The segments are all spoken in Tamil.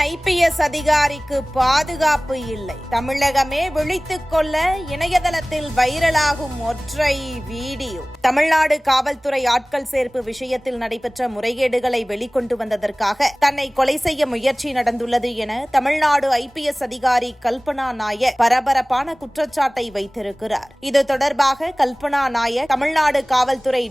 ஐபிஎஸ் அதிகாரிக்கு பாதுகாப்பு இல்லை. தமிழகமே விழித்துக் கொள்ள இணையதளத்தில் வைரலாகும் ஒற்றை வீடியோ. தமிழ்நாடு காவல்துறை ஆட்கள் சேர்ப்பு விஷயத்தில் நடைபெற்ற முறைகேடுகளை வெளிக்கொண்டு வந்ததற்காக தன்னை கொலை செய்ய முயற்சி நடந்துள்ளது என தமிழ்நாடு ஐபிஎஸ் அதிகாரி கல்பனா நாயக் பரபரப்பான குற்றச்சாட்டை வைத்திருக்கிறார். இது தொடர்பாக கல்பனா நாயக் தமிழ்நாடு காவல்துறை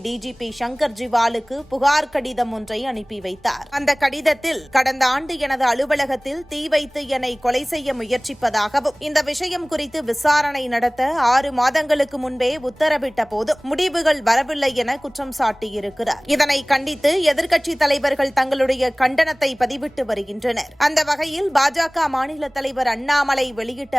டிஜிபி சங்கர் ஜிவாலுக்கு புகார் கடிதம் ஒன்றை அனுப்பி வைத்தார். அந்த கடிதத்தில் கடந்த ஆண்டு எனது அலுவலகத்தில் தீ வைத்து என்னை கொலை செய்ய முயற்சிப்பதாகவும் இந்த விஷயம் குறித்து விசாரணை நடத்த ஆறு மாதங்களுக்கு முன்பே உத்தரவிட்ட போது முடிவுகள் வரவில்லை என குற்றம் சாட்டியிருக்கிறார். இதனை கண்டித்து எதிர்க்கட்சி தலைவர்கள் தங்களுடைய கண்டனத்தை பதிவிட்டு வருகின்றனர். அந்த வகையில் பாஜக மாநில தலைவர் அண்ணாமலை வெளியிட்ட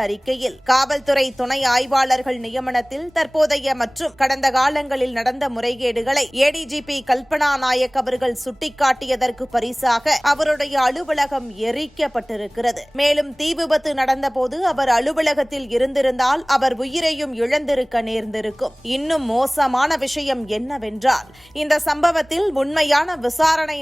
அறிக்கையில் காவல்துறை துணை ஆய்வாளர்கள் நியமனத்தில் தற்போதைய மற்றும் கடந்த காலங்களில் நடந்த முறைகேடுகளை ஏடிஜிபி கல்பனா நாயக் அவர்கள் சுட்டிக்காட்டியதற்கு பரிசாக அவருடைய அலுவலகம் எரி எரிக்கப்பட்டிருக்கிறது மேலும் தீ விபத்து நடந்தபோது அவர் அலுவலகத்தில் இருந்திருந்தால் அவர் உயிரையும் இழந்திருக்க நேர்ந்திருக்கும். இன்னும் மோசமான விஷயம் என்னவென்றால் இந்த சம்பவத்தில் உண்மையான விசாரணை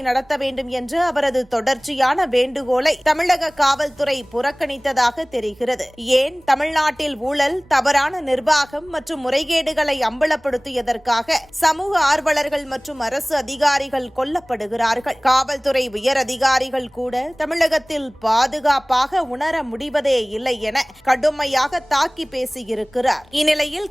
நடத்த வேண்டும் என்று அவரது தொடர்ச்சியான வேண்டுகோளை தமிழக காவல்துறை புறக்கணித்ததாக தெரிகிறது. ஏன்? தமிழ்நாட்டில் ஊழல் தவறான நிர்வாகம் மற்றும் முறைகேடுகளை அம்பலப்படுத்தியதற்காக சமூக ஆர்வலர்கள் மற்றும் அரசு அதிகாரிகள் கொல்லப்படுகிறார்கள். காவல்துறை உயர் அதிகாரிகள் கூட தமிழகத்தில் பாதுகாப்பாக உணர முடிவதே இல்லை என கடுமையாக தாக்கி பேசியிருக்கிறார். இந்நிலையில்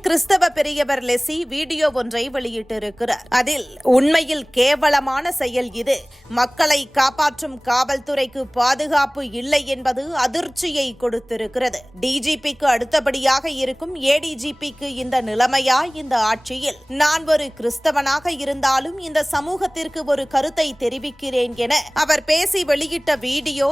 கிறிஸ்தவ பெரியவர் லெசி வீடியோ ஒன்றை வெளியிட்டிருக்கிறார். அதில் உண்மையில் கேவலமான செயல் இது. மக்களை காப்பாற்றும் காவல்துறைக்கு பாதுகாப்பு இல்லை என்பது அதிர்ச்சியை கொடுத்திருக்கிறது. டிஜிபிக்கு அடுத்தபடியாக இருக்கும் ஏடிஜிபிக்கு இந்த நிலைமையா? இந்த ஆட்சியில் நான் ஒரு கிறிஸ்தவனாக இருந்தாலும் இந்த சமூகத்திற்கு ஒரு கருத்தை தெரிவிக்கிறேன் என அவர் பேசி வெளியிட்ட வீடியோ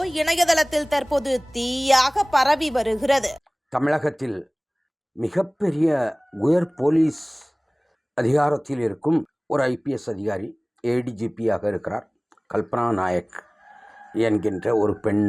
இணையதளத்தில் தற்போது தீயாக பரவி வருகிறது. தமிழகத்தில் மிகப்பெரிய உயர் போலீஸ் அதிகாரத்தில் இருக்கும் ஒரு ஐபிஎஸ் அதிகாரி ஏடிஜிபியாக இருக்கிறார். கல்பனா நாயக் என்கின்ற ஒரு பெண்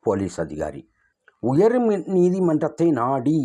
போலீஸ் அதிகாரி. உயர் நீதிமன்றத்தை நாடி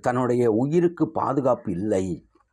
தன்னுடைய உயிருக்கு பாதுகாப்பு இல்லை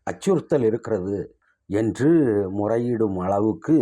அச்சுறுத்தல் இருக்கிறது என்று முறையிடும் அளவுக்கு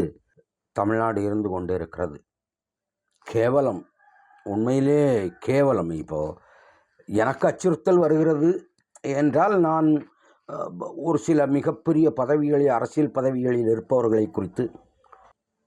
தமிழ்நாடு இருந்து கொண்டு இருக்கிறது கேவலம். உண்மையிலே கேவலம் இப்போ. எனக்கு அச்சுறுத்தல் வருகிறது என்றால் நான் ஒரு சில மிகப்பெரிய பதவிகளில் அரசியல் பதவிகளில் இருப்பவர்களை குறித்து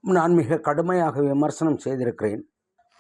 நான் மிக கடுமையாக விமர்சனம் செய்திருக்கிறேன்.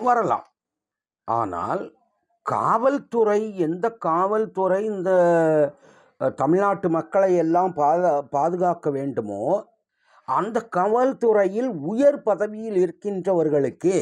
வரலாம். ஆனால் காவல்துறை எந்த காவல்துறை இந்த தமிழ்நாட்டு மக்களை எல்லாம் பாத பாதுகாக்க வேண்டுமோ அந்த காவல்துறையில் உயர் பதவியில் இருக்கின்றவர்களுக்கே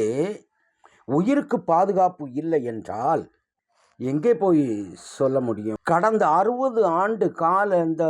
உயிருக்கு பாதுகாப்பு இல்லை என்றால் எங்கே போய் சொல்ல முடியும்? கடந்த அறுபது ஆண்டு கால இந்த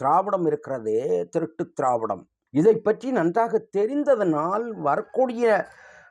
திராவிடம் இருக்கிறதே திருட்டு திராவிடம். இதை பற்றி நன்றாக தெரிந்ததனால் வரக்கூடிய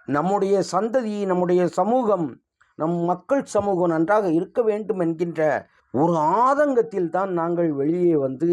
நம்முடைய சந்ததி நம்முடைய சமூகம் நம் மக்கள் சமூகம் நன்றாக இருக்க வேண்டும் என்கின்ற ஒரு ஆதங்கத்தில் தான் நாங்கள் வெளியே வந்து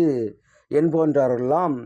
என்போன்றவரெல்லாம்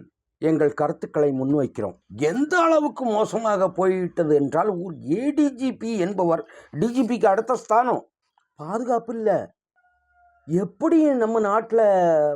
எங்கள் கருத்துக்களை முன்வைக்கிறோம். எந்த அளவுக்கு மோசமாக போய்விட்டது என்றால் ஒரு ஏடிஜிபி என்பவர் டிஜிபிக்கு அடுத்த ஸ்தானம். பாதுகாப்பு இல்லை. எப்படி நம்ம நாட்டில்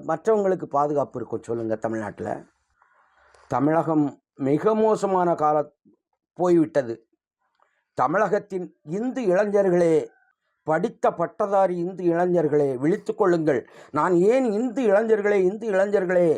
மற்றவங்களுக்கு பாதுகாப்பு இருக்கும் சொல்லுங்கள் தமிழ்நாட்டில்? தமிழகம் மிக மோசமான கால போய்விட்டது. தமிழகத்தின் இந்து இளைஞர்களே படித்த பட்டதாரி இந்து இளைஞர்களே விழித்து கொள்ளுங்கள். நான் ஏன் இந்து இளைஞர்களே இந்து இளைஞர்களே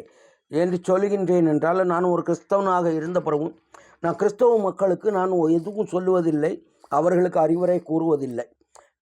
என்று சொல்கின்றேன் என்றால் நான் ஒரு கிறிஸ்தவனாக இருந்த பிறகும் நான் கிறிஸ்தவ மக்களுக்கு நான் எதுவும் சொல்லுவதில்லை அவர்களுக்கு அறிவுரை கூறுவதில்லை.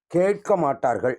கேட்க மாட்டார்கள்.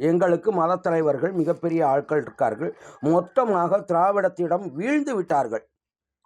எங்களுக்கு மதத்தலைவர்கள் மிகப்பெரிய ஆட்கள் இருக்கார்கள். மொத்தமாக திராவிடத்திடம் வீழ்ந்து விட்டார்கள்.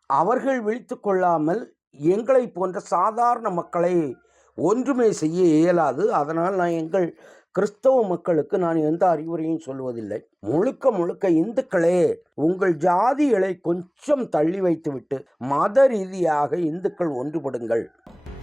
அவர்கள் விழித்து கொள்ளாமல் எங்களை போன்ற சாதாரண மக்களை ஒன்றுமே செய்ய இயலாது. அதனால் நான் எங்கள் கிறிஸ்தவ மக்களுக்கு நான் எந்த அறிவுரையும் சொல்வதில்லை முழுக்க முழுக்க இந்துக்களே உங்கள் ஜாதிகளை கொஞ்சம் தள்ளி வைத்துவிட்டு மத ரீதியாக இந்துக்கள் ஒன்றுபடுங்கள்.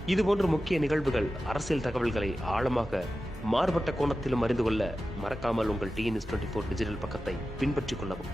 இதுபோன்ற முக்கிய நிகழ்வுகள் அரசியல் தகவல்களை ஆழமாக மாறுபட்ட கோணத்திலும் அறிந்து கொள்ள மறக்காமல் உங்கள் டிஎன்எஸ் டுவெண்ட்டி ஃபோர் டிஜிட்டல் பக்கத்தை பின்பற்றிக் கொள்ளவும்.